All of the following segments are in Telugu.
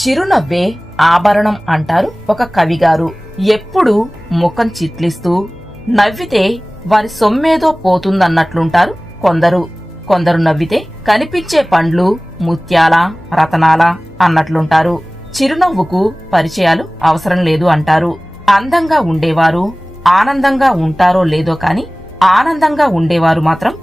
చిరునవ్వే ఆభరణం అంటారు ఒక కవిగారు. ఎప్పుడు ముఖం చిట్లిస్తూ నవ్వితే వారి సొమ్మేదో పోతుందన్నట్లుంటారు కొందరు. కొందరు నవ్వితే కనిపించే పండ్లు ముత్యాల రతనాల అన్నట్లుంటారు. చిరునవ్వుకు పరిచయాలు అవసరం లేదు అంటారు. అందంగా ఉండేవారు ఆనందంగా ఉంటారో లేదో కాని ఆనందంగా ఉండేవారు మాత్రం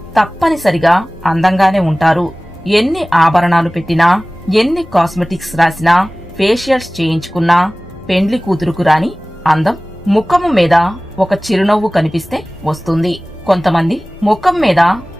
తప్పనిసరిగా అందంగానే ఉంటారు. ఎన్ని ఆభరణాలు పెట్టినా ఎన్ని కాస్మెటిక్స్ రాసినా ఫేషియల్స్ చేయించుకున్నా పెండ్లి కూతురుకు రాని అందం ముఖము మీద ఒక చిరునవ్వు కనిపిస్తే వస్తుంది. కొంతమంది ముఖం మీద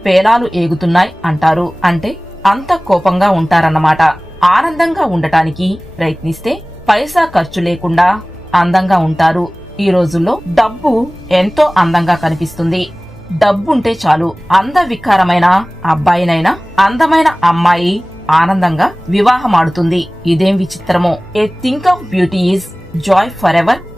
పేలాలు ఏగుతున్నాయి అంటారు. అంటే అంత కోపంగా ఉంటారన్నమాట. ఆనందంగా ఉండటానికి ప్రయత్నిస్తే పైసా ఖర్చు లేకుండా అందంగా ఉంటారు. ఈ రోజుల్లో డబ్బు ఎంతో అందంగా కనిపిస్తుంది. డబ్బుంటే చాలు. అందవికారమైన అబ్బాయినైనా అందమైన అమ్మాయి ఆనందంగా వివాహమాడుతుంది. ఇదేం విచిత్రమో. A thing of beauty is joy forever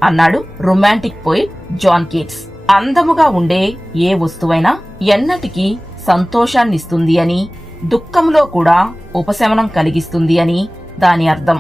అన్నాడు రొమాంటిక్ పోయిట్ జాన్ కేట్స్ అందముగా ఉండే ఏ వస్తువైనా ఎన్నటికీ సంతోషాన్నిస్తుంది అని దుఃఖంలో కూడా ఉపశమనం కలిగిస్తుంది అని దాని అర్థం.